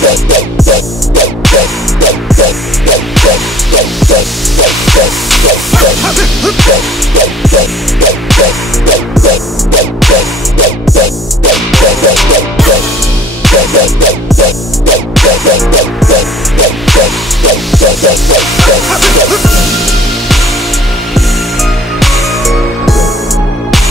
DJ,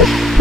choose.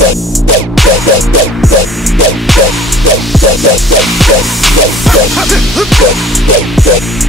DJ, I wanna choose.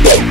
Hey!